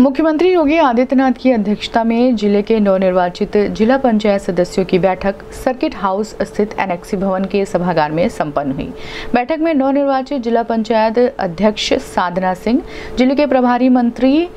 मुख्यमंत्री योगी आदित्यनाथ की अध्यक्षता में ज़िले के नवनिर्वाचित जिला पंचायत सदस्यों की बैठक सर्किट हाउस स्थित एनएक्सी भवन के सभागार में संपन्न हुई। बैठक में नवनिर्वाचित जिला पंचायत अध्यक्ष साधना सिंह, ज़िले के प्रभारी मंत्री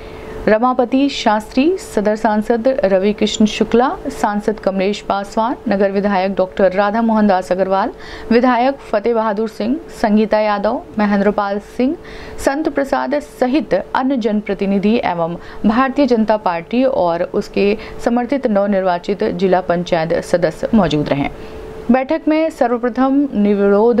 रमापति शास्त्री, सदर सांसद रवि कृष्ण शुक्ला, सांसद कमलेश पासवान, नगर विधायक डॉक्टर राधा मोहन दास अग्रवाल, विधायक फतेह बहादुर सिंह, संगीता यादव, महेंद्रपाल सिंह, संत प्रसाद सहित अन्य जनप्रतिनिधि एवं भारतीय जनता पार्टी और उसके समर्थित नवनिर्वाचित जिला पंचायत सदस्य मौजूद रहे। बैठक में सर्वप्रथम निविरोध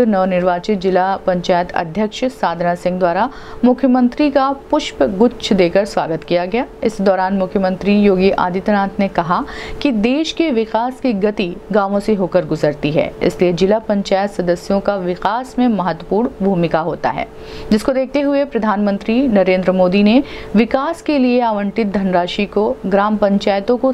नवनिर्वाचित जिला पंचायत अध्यक्ष साधना सिंह द्वारा मुख्यमंत्री का पुष्प गुच्छ देकर स्वागत किया गया। इस दौरान मुख्यमंत्री योगी आदित्यनाथ ने कहा कि देश के विकास की गति गाँवों से होकर गुजरती है, इसलिए जिला पंचायत सदस्यों का विकास में महत्वपूर्ण भूमिका होता है। जिसको देखते हुए प्रधानमंत्री नरेंद्र मोदी ने विकास के लिए आवंटित धनराशि को ग्राम पंचायतों को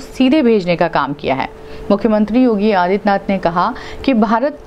सीधे भेजने का काम किया है। मुख्यमंत्री योगी आदित्यनाथ ने कहा कि भारत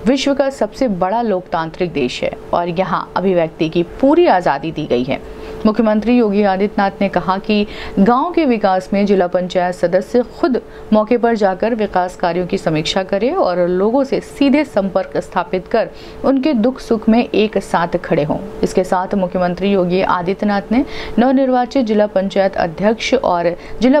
विश्व का सबसे बड़ा लोकतांत्रिक देश है और यहाँ अभिव्यक्ति की पूरी आज़ादी दी गई है। मुख्यमंत्री योगी आदित्यनाथ ने कहा कि गाँव के विकास में जिला पंचायत सदस्य खुद मौके पर जाकर विकास कार्यों की समीक्षा करें और लोगों से सीधे संपर्क स्थापित कर उनके दुख सुख में एक साथ खड़े हों। इसके साथ मुख्यमंत्री योगी आदित्यनाथ ने नवनिर्वाचित जिला पंचायत अध्यक्ष और जिला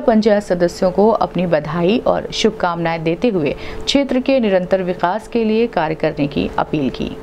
पंचायत सदस्यों को अपनी बधाई और शुभकामनाएँ देते हुए क्षेत्र के निरंतर विकास के लिए कार्य करने की अपील की।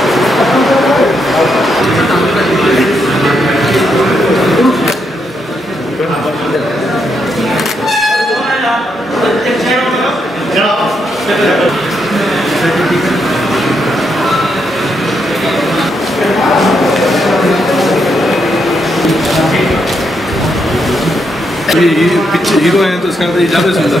ये पीछे हीरो हैं तो इसका ये ज़्यादा सुंदर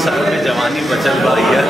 साल में जवानी बचल भाई है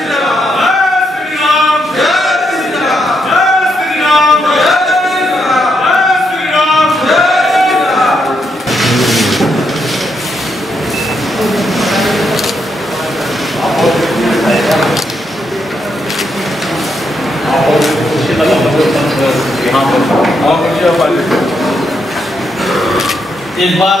इस बार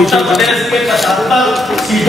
उत्तर प्रदेश के पचहत्तर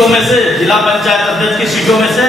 सीटों में से, जिला पंचायत अध्यक्ष की सीटों में से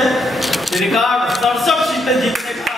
रिकॉर्ड सड़सठ सीटें जीतने का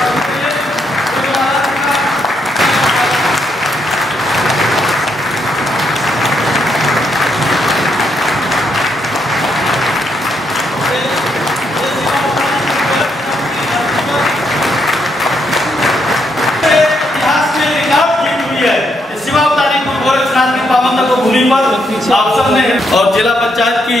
पर आप सबने और जिला पंचायत की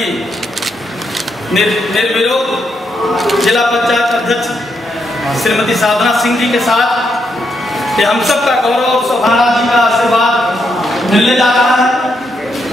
निर- निर्विरोध जिला पंचायत अध्यक्ष श्रीमती साधना सिंह जी के साथ ये हम सब का गौरव और सौभाग्य जी का आशीर्वाद मिलने जा रहा है।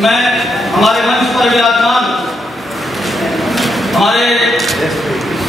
मैं, हमारे मंच पर विराजमान हमारे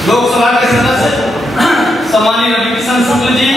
लोकसभा के सदस्य सम्मानी रवि किशन शुक्ल जी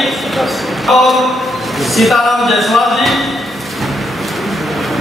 और सीताराम जायसवाल जी,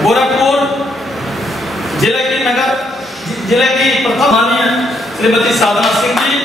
गोरखपुर ज़िले की प्रथम माननीय श्रीमती साधना सिंह जी।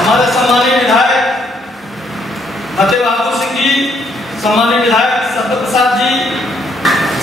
हमारे सम्मानीय विधायक फतेह बहादुर सिंह जी, सम्मानीय विधायक सत्य प्रसाद जी,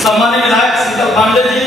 सम्मानीय विधायक शीतल पांडे जी,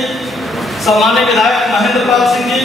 सम्मानीय विधायक महेंद्र पाल सिंह जी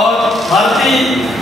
और भारतीय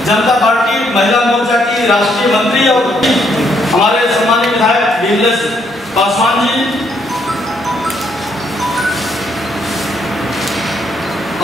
जनता पार्टी महिला मोर्चा की राष्ट्रीय मंत्री और हमारे सम्मानित विधायक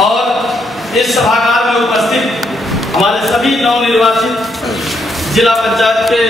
और इस सभागार में उपस्थित हमारे सभी नवनिर्वाचित जिला पंचायत के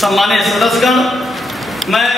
सम्मानित सदस्यगण, मैं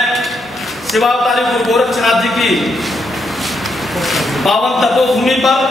शिवावतारी गुरु गोरक्षनाथ जी की पावन तपोभूमि पर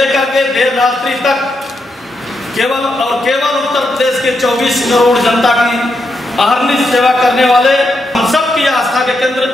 लेकर के देर रात्रि तक केवल और केवल उत्तर प्रदेश के 24 करोड़ जनता की अहरनिश सेवा करने वाले हम सब की आस्था के केंद्र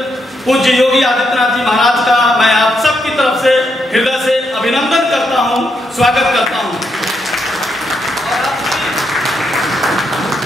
पूज्य योगी आदित्यनाथ जी महाराज का मैं आप सबकी तरफ़ से हृदय से अभिनंदन करता हूँ स्वागत करता हूँ।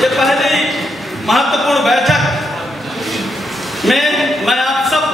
ये पहली महत्वपूर्ण बैठक में मैं आप सब,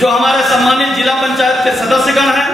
जो हमारे सम्मानित जिला पंचायत के सदस्यगण हैं,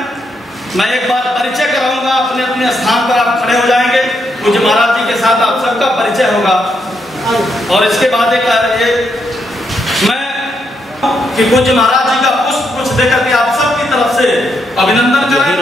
मैं एक बार परिचय कराऊँगा, अपने अपने स्थान पर आप खड़े हो जाएँगे। पूज्य महाराज जी के साथ आप सबका परिचय होगा। और इसके बाद एक मैं कि पूज्य महाराज जी का पुष्प पुष्प देकर के आप अभिनंदन करें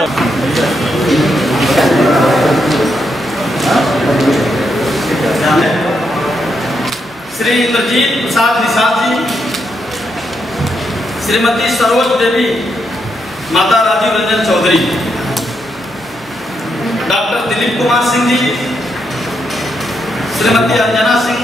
श्री इंद्रजीत प्रसाद निषाद जी, श्रीमती सरोज देवी, माता राजीव रंजन चौधरी, डॉक्टर दिलीप कुमार सिंह जी, श्रीमती अंजना सिंह,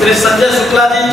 श्री संजय शुक्ला जी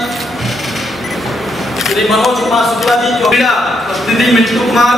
श्री मनोज कुमार शुक्ला जी क्रीड़ा प्रतिनिधि मिंटू कुमार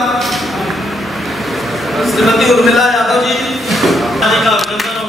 श्रीमती उर्मिला यादव जी का अभिनंदन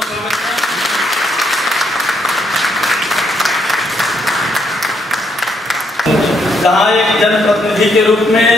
और एक जनप्रतिनिधि के रूप में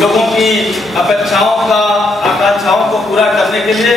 लोगों की अपेक्षाओं का आकांक्षाओं को पूरा करने के लिए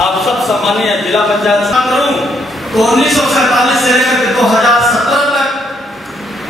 आप सब सम्मानीय जिला पंचायत करूँ तो उन्नीस सौ सैतालीस से लेकर दो हज़ार सत्रह तक,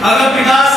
अगर विकास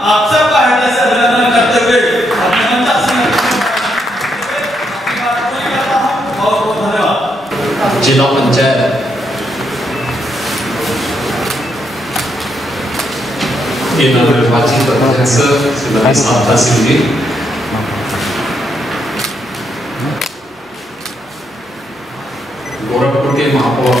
गोरखपुर के महापौर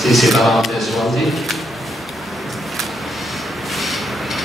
श्री सीताराम जायसवाल जी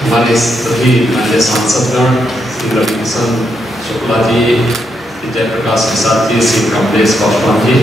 हमारे सभी मान्य सांसदगण श्री रविकिशन शुक्ला जी श्री जयप्रकाश प्रसाद जी श्री कमलेश पासवान जी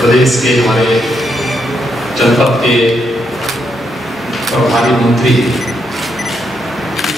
प्रदेश के हमारे जनपद के प्रभारी मंत्री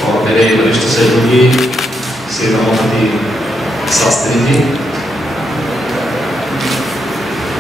और मेरे वरिष्ठ सहयोगी श्री रमापति शास्त्री जी,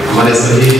हमारे सभी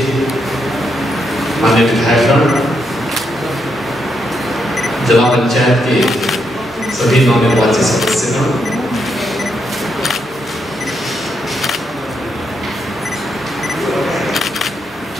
मान्य विधायकगण, जिला पंचायत के सभी नवनिर्वाचित सदस्यगण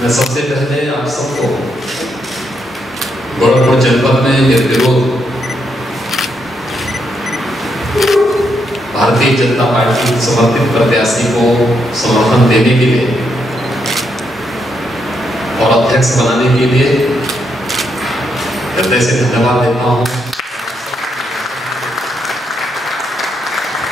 मैं सबसे पहले आप सबको गोरखपुर जनपद में निर्विरोध भारतीय जनता पार्टी समर्थित प्रत्याशी को समर्थन देने के लिए और अध्यक्ष बनाने के लिए हृदय से धन्यवाद देता हूँ।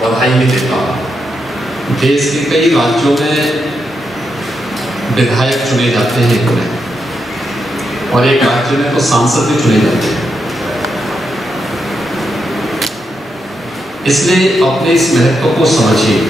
बधाई भी देता हूँ। देश के कई राज्यों में विधायक चुने जाते हैं इनमें। और एक राज्य में तो सांसद भी चुने जाते हैं। इसलिए अपने इस महत्व को समझिए।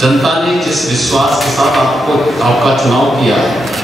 जनता ने जिस विश्वास के साथ आपको, आपका चुनाव किया है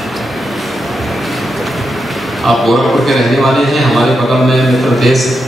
आप गोरखपुर के रहने वाले हैं, हमारे बगल में मित्र देश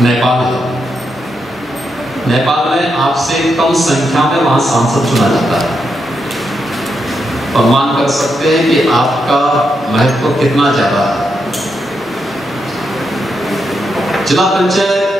नेपाल है। नेपाल में आपसे कम संख्या में वहाँ सांसद चुना जाता है। मान कर सकते हैं कि आपका महत्व कितना ज़्यादा है। जिला पंचायत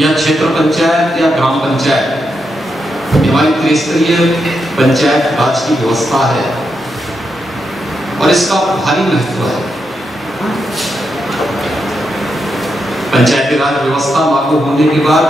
या क्षेत्र पंचायत या ग्राम पंचायत हमारी त्रिस्तरीय पंचायत राज की व्यवस्था है और इसका भारी महत्व है। पंचायती राज व्यवस्था लागू होने के बाद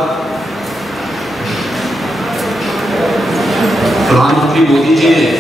प्रधानमंत्री मोदी जी ने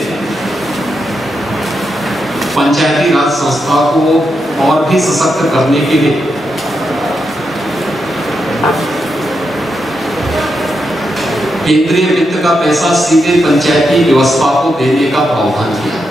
पंचायती राज संस्था को और भी सशक्त करने के लिए केंद्रीय वित्त का पैसा सीधे पंचायती व्यवस्था को देने का प्रावधान किया।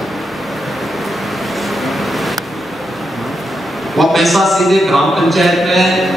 वह पैसा सीधे ग्राम पंचायत में,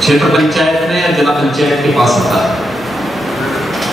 क्षेत्र पंचायत में या जिला पंचायत के पास आता है।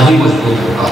वही मज़बूत होगा।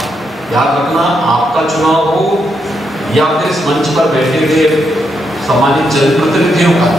याद रखना, आपका चुनाव हो या फिर इस मंच पर बैठे हुए सम्मानित जनप्रतिनिधियों का।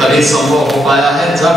तभी संभव हो पाया है जब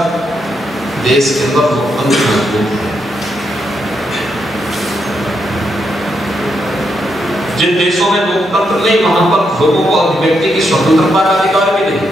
देश के अंदर लोकतंत्र मज़बूत है। जिन देशों में लोकतंत्र नहीं, वहाँ पर लोगों को अभिव्यक्ति की स्वतंत्रता का अधिकार भी नहीं।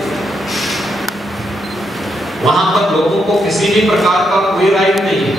वहाँ पर लोगों को किसी भी प्रकार का कोई राइट नहीं है।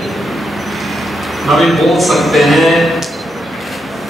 न वे बोल सकते हैं,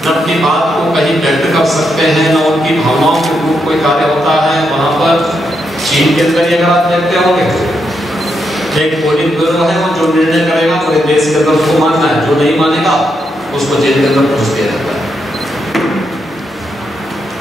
न अपनी बात को कहीं व्यक्त कर सकते हैं, न उनकी भावनाओं के अनुरूप कोई कार्य होता है। वहाँ पर चीन के अंदर अगर आप देखते होंगे, एक पोलिंग ब्यूरो है वो जो निर्णय करेगा, पूरे देश के अंदर उसको मानना है, जो नहीं मानेगा, उसको जेल के अंदर घुस दिया जाता है।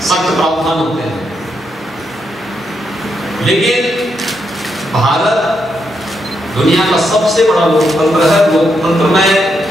सख्त प्रावधान होते हैं। लेकिन भारत दुनिया का सबसे बड़ा लोकतंत्र है। लोकतंत्र में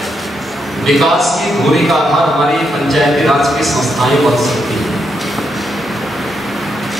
विकास की धुरी का आधार हमारी पंचायती राज की संस्थाएँ बन सकती हैं।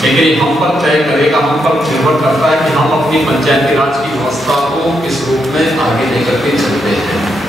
लेकिन हम पर तय करेगा, हम पर निर्भर करता है कि हम अपनी पंचायती राज की व्यवस्था को किस रूप में आगे लेकर के चलते हैं।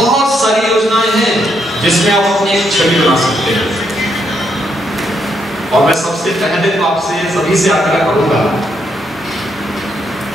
बहुत सारी योजनाएँ हैं जिसमें आप अपनी एक छवि बना सकते हैं। और मैं सबसे पहले तो आपसे सभी से आग्रह करूँगा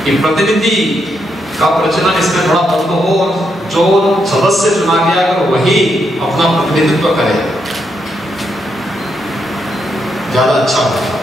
कि प्रतिनिधि का प्रचलन इसमें थोड़ा बंद हो और जो सदस्य चुना गया अगर वही अपना प्रतिनिधित्व करे, ज़्यादा अच्छा होगा।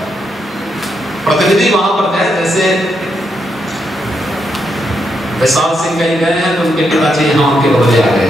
प्रतिनिधि वहाँ पर गए जैसे विशाल सिंह कहीं गए हैं तो उनके पिताजी यहाँ उनके बदले आ गए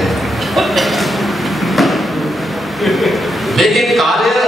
लेकिन कार्य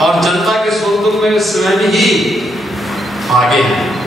और जनता के स्वरूप में स्वयं ही आगे हैं।